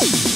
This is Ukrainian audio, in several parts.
Thank you.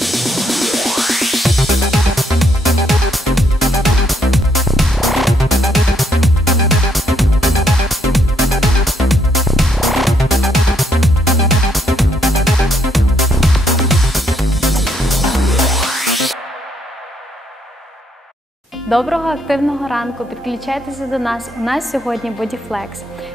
Доброго активного ранку! Підключайтеся до нас. У нас сьогодні Bodyflex.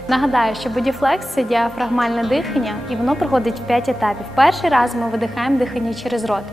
Нагадаю, що Bodyflex – це діафрагмальне дихання, і воно проходить в 5 етапів. Перший раз ми видихаємо дихання через рот.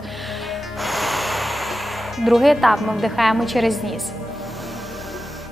Другий етап ми вдихаємо через ніс.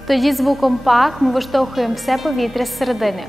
Тоді звуком пах ми виштовхуємо все повітря з середини.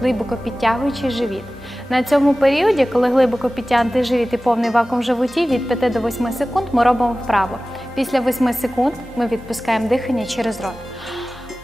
Глибоко підтягуючи живіт. На цьому періоді, коли глибоко підтягнутий живіт і повний вакуум животі, від 5 до 8 секунд ми робимо вправо. Після 8 секунд ми відпускаємо дихання через рот.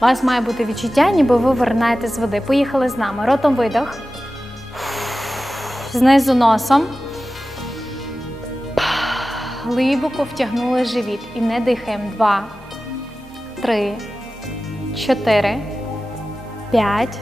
У вас має бути відчуття, ніби ви виринаєте з води. Поїхали з нами. Ротом видох. Знизу носом. Глибоко втягнули живіт. І не дихаємо. Два, три, чотири, п'ять,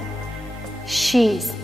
шість,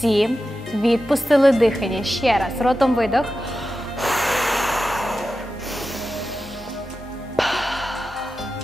сім. Відпустили дихання. Ще раз. Ротом видох.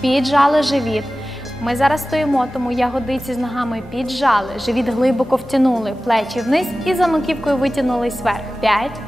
Піджали живіт. Ми зараз стоїмо, тому ягодиці з ногами піджали. Живіт глибоко втягнули, плечі вниз і за маківкою витягнулись вверх. П'ять,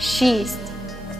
шість,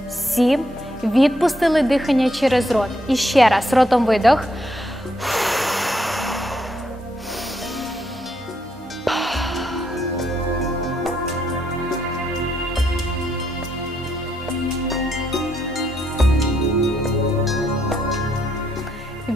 сім. Відпустили дихання через рот. І ще раз. Ротом видох.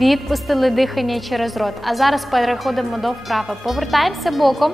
Відпустили дихання через рот. А зараз переходимо до вправи. Повертаємося боком.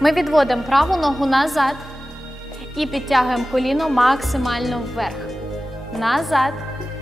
Ми відводимо праву ногу назад і підтягуємо коліно максимально вверх. Назад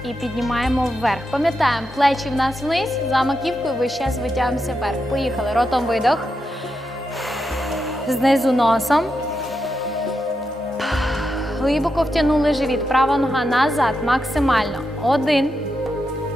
і піднімаємо вверх. Пам'ятаємо, плечі в нас вниз, за маківкою весь час витягуємося вверх. Поїхали. Ротом видох. Знизу носом. Глибоко втягнули живіт. Права нога назад. Максимально. Один.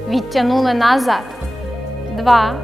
Відтягнули назад. Два.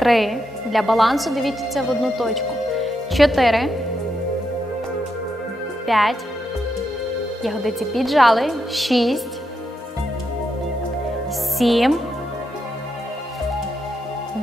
Три. Для балансу дивіться в одну точку. Чотири. П'ять. Ягодиці піджали. Шість. Сім.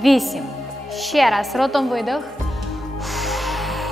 Вісім. Ще раз. Ротом видох.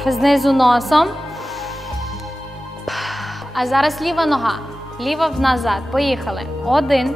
Знизу носом. А зараз ліва нога. Ліва в назад. Поїхали. Один.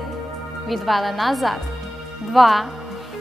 Відвели назад. Два.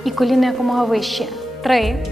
І коліно якомога вище. Три.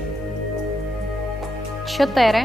Чотири.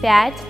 П'ять.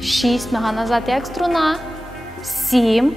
Шість. Нога назад, як струна. Сім.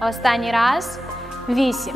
Останній раз. Вісім.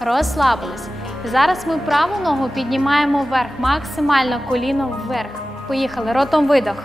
Розслабились. Зараз ми праву ногу піднімаємо вверх. Максимально коліно вверх. Поїхали. Ротом видох.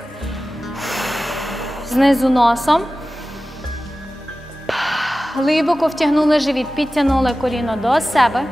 Знизу носом. Глибоко втягнули живіт, підтягнули коліно до себе.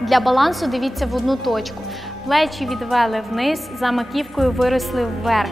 Для балансу дивіться в одну точку. Плечі відвели вниз, за маківкою виросли вверх.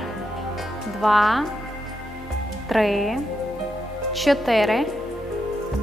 Два, три, чотири,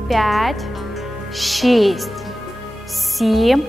п'ять, шість, сім.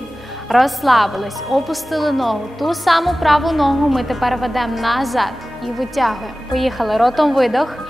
Розслабились, опустили ногу. Ту саму праву ногу ми тепер ведемо назад і витягуємо. Поїхали. Ротом видох.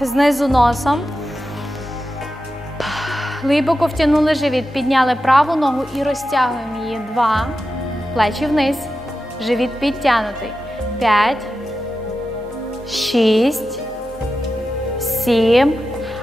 Знизу носом. Глибоко втягнули живіт. Підняли праву ногу і розтягуємо її. Два. Плечі вниз. Живіт підтягнутий. П'ять. Шість. Сім.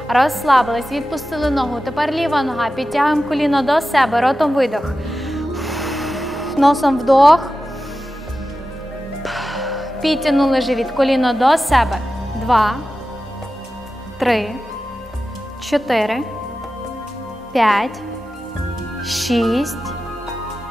Розслабились, відпустили ногу. Тепер ліва нога. Підтягуємо коліно до себе. Ротом видох. Носом вдох. Підтягнули живіт. Коліно до себе. Два. Три. Чотири. П'ять. Шість.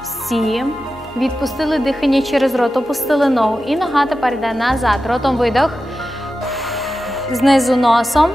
Сім. Відпустили дихання через рот. Опустили ногу. І нога тепер йде назад. Ротом видох. Знизу носом.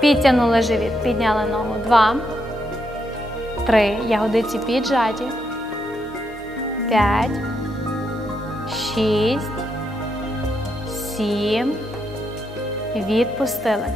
Підтягнули живіт, підняли ногу. Два. Три. Ягодиці піджаті. П'ять. Шість. Сім. Відпустили.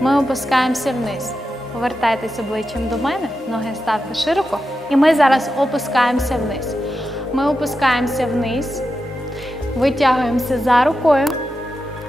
Ми опускаємося вниз. Повертайтеся обличчям до мене. Ноги ставте широко І ми зараз опускаємося вниз. Ми опускаємося вниз, витягуємося за рукою,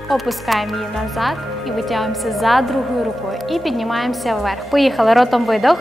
опускаємо її назад і витягуємося за другою рукою. І піднімаємося вверх. Поїхали ротом видох.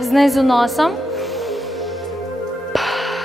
Знизу носом.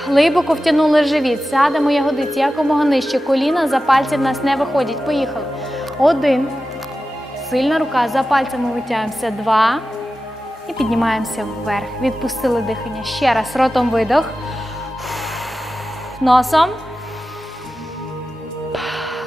Глибоко втягнули живіт. Сядемо ягодиці якомога нижче. Коліна за пальці в нас не виходять. Поїхали. Один. Сильна рука. За пальцями витягуємося. Два. І піднімаємося вверх. Відпустили дихання. Ще раз. Ротом видох. Носом.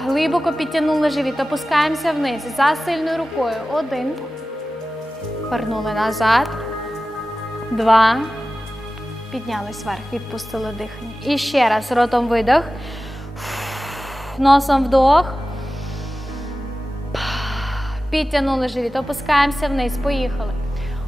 Глибоко підтягнули живіт. Опускаємося вниз. За сильною рукою. Один. Повернули назад. Два. Піднялись вверх. Відпустили дихання. І ще раз. Ротом видох. Носом вдох. Підтягнули живіт. Опускаємося вниз. Поїхали.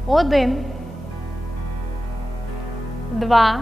Один. Два.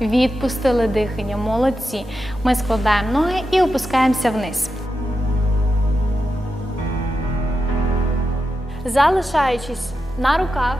Відпустили дихання. Молодці. Ми складаємо ноги і опускаємося вниз. Залишаючись на руках,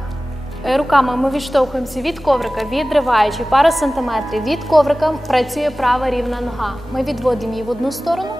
руками ми відштовхуємося від коврика, відриваючи пару сантиметрів від коврика, працює права рівна нога. Ми відводимо її в одну сторону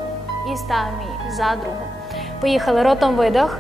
і ставимо її за другу. Поїхали ротом видох.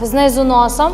Знизу носом.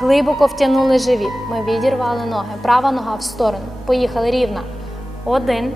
Глибоко втягнули живіт. Ми відірвали ноги. Права нога в сторону. Поїхали рівно. Один,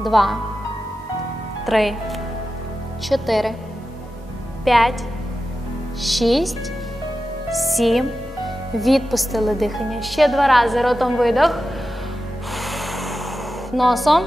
два, три, чотири, п'ять, шість, сім. Відпустили дихання. Ще два рази. Ротом видох. Носом.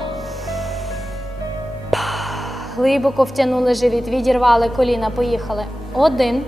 Глибоко втягнули живіт. Відірвали коліна. Поїхали. Один,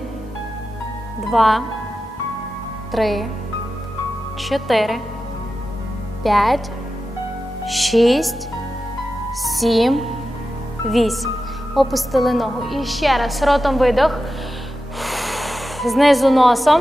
два три, чотири, п'ять, шість, сім, вісім. Опустили ногу. І ще раз. Ротом видох. Знизу носом.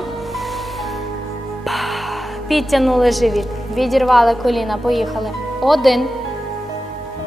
Підтягнули живіт. Відірвали коліна. Поїхали. Один,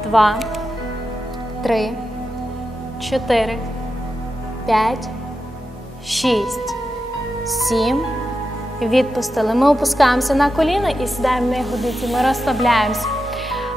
два, три, чотири, п'ять, шість, сім. Відпустили. Ми опускаємося на коліна і сідаємо на ягодиці. Ми розслабляємося.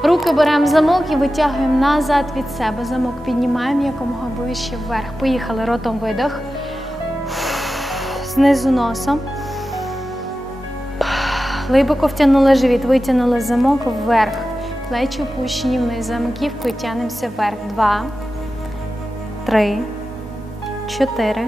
Руки беремо замок і витягуємо назад від себе. Замок піднімаємо якомога ближче вверх. Поїхали ротом видох. Знизу носом. Глибоко втягнули живіт, витягнули замок вверх. Плечі опущені вниз. Замківкою тягнемося вверх. Два, три, чотири,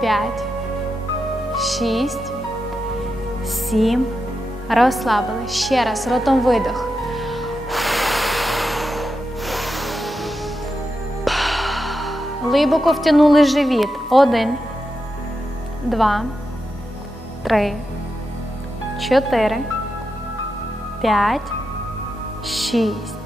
п'ять шість, сім. Розслабили. Ще раз. Ротом видох. Глибоко втягнули живіт. Один, два, три, чотири, п'ять, шість,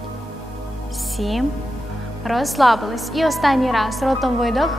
сім. Розслабились. І останній раз. Ротом видох.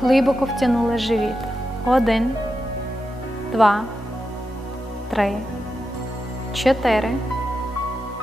Глибоко втягнули живіт. Один, два, три, чотири,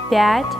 п'ять,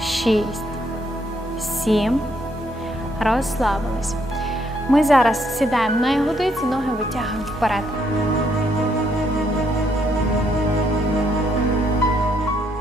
шість, сім. Розслабились. Ми зараз сідаємо на ягодиці, ноги витягуємо вперед.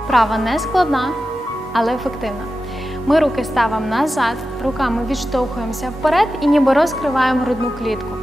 Права не складна, але ефективна. Ми руки ставимо назад, руками відштовхуємося вперед і ніби розкриваємо грудну клітку.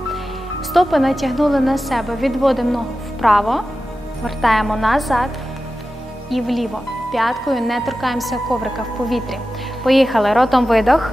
Стопи натягнули на себе, відводимо ногу вправо, вертаємо назад і вліво. П'яткою не торкаємося коврика в повітрі. Поїхали. Ротом видох.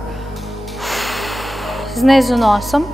Знизу носом.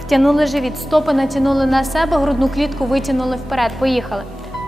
Втягнули живіт. Стопи натягнули на себе, грудну клітку витягнули вперед. Поїхали.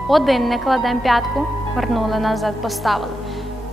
Один. Не кладемо п'ятку. Вернули назад, поставили.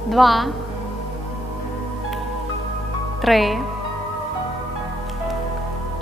Два. Три.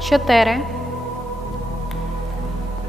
Чотири.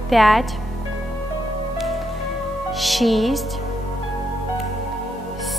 П'ять. Шість.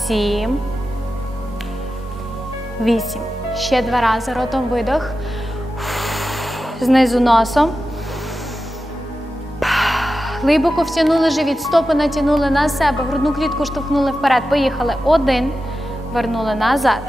Сім. Вісім. Ще два рази. Ротом видох. Знизу носом. Глибоко втягнули живіт, стопи натягнули на себе, грудну клітку штовхнули вперед. Поїхали. Один. Вернули назад.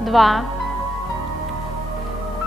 Два.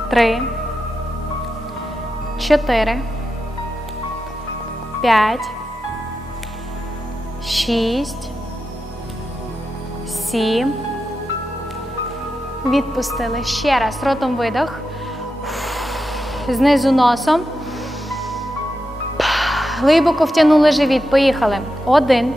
Три. Чотири. П'ять. Шість. Сім. Відпустили. Ще раз. Ротом видох. Знизу носом. Глибоко втягнули живіт. Поїхали. Один.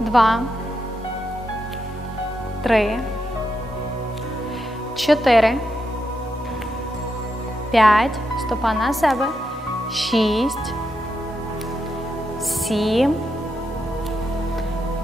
Два. Три. Чотири. П'ять. Стопа на себе. Шість. Сім.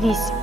Вісім.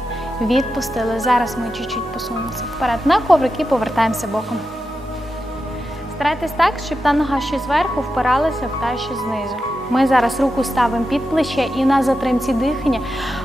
Відпустили. Зараз ми чуть-чуть посунемося вперед на коврик і повертаємося боком. Старайтесь так, щоб та нога що зверху впиралася в та що знизу. Ми зараз руку ставимо під плече і на затримці дихання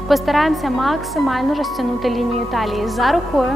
постараємося максимально розтягнути лінію талії. За рукою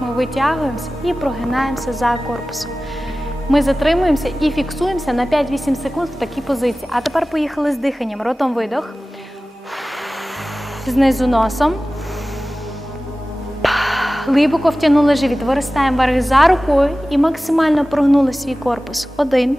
ми витягуємося і прогинаємося за корпусом. Ми затримуємося і фіксуємося на 5-8 секунд в такій позиції. А тепер поїхали з диханням. Ротом видох. Знизу носом. Глибоко втягнули живіт. Виростаємо вверх за рукою і максимально прогнули свій корпус. Один,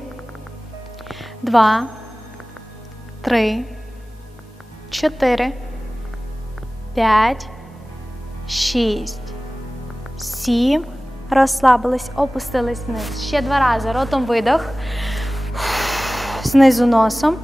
два, три, чотири, п'ять, шість, сім. Розслабились, опустились вниз. Ще два рази. Ротом видох. Знизу носом.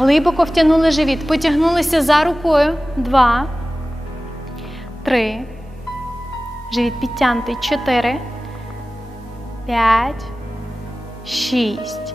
Глибоко втягнули живіт. Потягнулися за рукою. Два. Три. Живіт підтягнутий. Чотири. П'ять. Шість.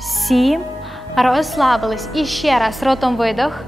Сім. Розслабились. І ще раз. Ротом видох.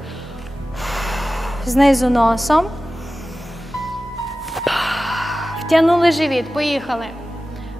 Знизу носом. Втягнули живіт. Поїхали.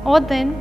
Один.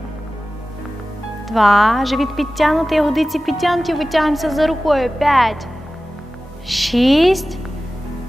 Два. Живіт підтягнутий, ягодиці підтягнуті. Витягнемося за рукою. П'ять. Шість.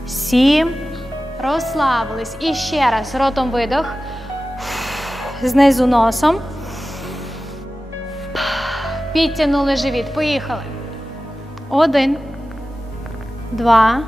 Сім. Розслабились. І ще раз. Ротом видох. Знизу носом. Підтягнули живіт. Поїхали. Один. Два.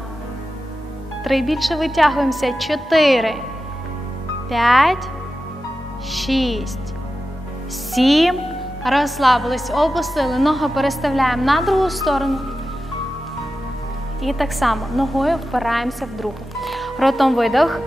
Три. Більше витягуємося. Чотири. П'ять. Шість. Сім. Розслабились. Опустили. Ногу переставляємо на другу сторону. І так само ногою впираємося в другу. Ротом видох.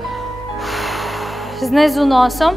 Знизу носом.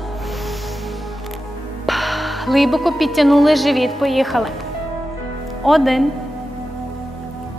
Глибоко підтягнули живіт. Поїхали. Один.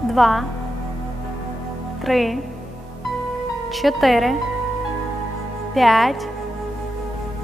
Два. Три. Чотири. П'ять.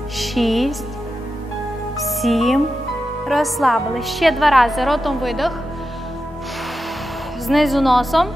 Шість. Сім. Розслабили. Ще два рази. Ротом видох. Знизу носом.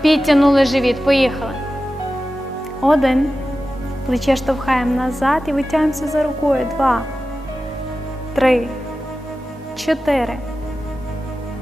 Підтягнули живіт. Поїхали. Один. Плече штовхаємо назад і витягуємося за рукою. Два. Три. Чотири.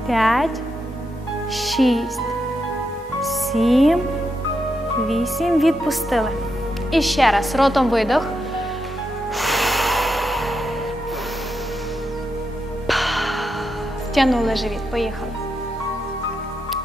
П'ять. Шість. Сім. Вісім. Відпустили. І ще раз. Ротом видох. Втягнули живіт. Поїхали.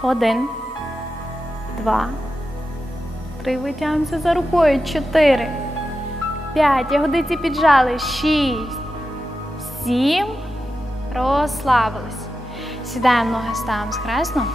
Один. Два. Три. Витягнемося за рукою. Чотири. П'ять. Ягодиці піджали. Шість. Сім. Розслабились. Сідаємо ноги, ставимо схресно.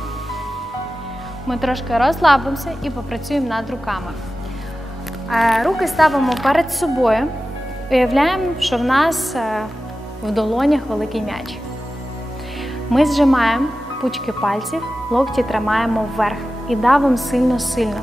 Ми трошки розслабимося і попрацюємо над руками. Е, Руки ставимо перед собою. Уявляємо, що в нас е, в долонях великий м'яч. Ми зжимаємо пучки пальців, локті тримаємо вверх і давимо сильно-сильно.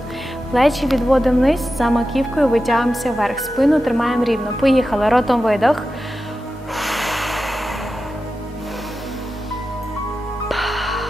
Плечі відводимо вниз, за маківкою витягуємося вверх. Спину тримаємо рівно. Поїхали. Ротом видох.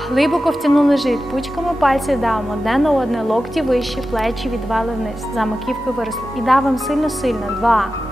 Глибоко втягнули живіт. Пучками пальців давимо одне на одне, локті вищі, плечі відвели вниз. За маківкою виросли. І давимо сильно-сильно. Два.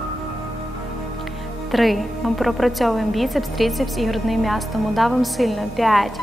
Три. Ми пропрацьовуємо біцепс, тріцепс і грудний м'яз. Тому давимо сильно. П'ять.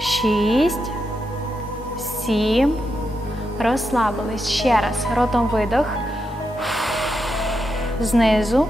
Шість. Сім. Розслабились. Ще раз. Ротом видох. Знизу.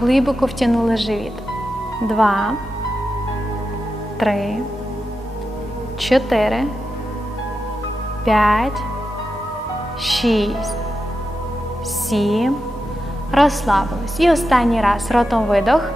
Глибоко втягнули живіт. Два. Три. Чотири. П'ять. Шість. Сім. Розслабились. І останній раз. Ротом видох.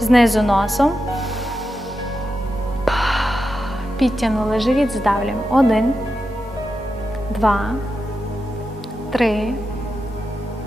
Знизу носом. Підтягнули живіт, здавлюємо. Один. Два. Три.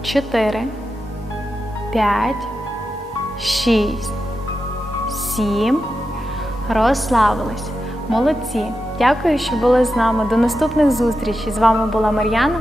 Чотири. П'ять. Шість. Сім. Розслабились. Молодці. Дякую, що були з нами. До наступних зустрічей. З вами була Мар'яна,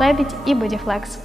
Лебідь і Бодіфлекс.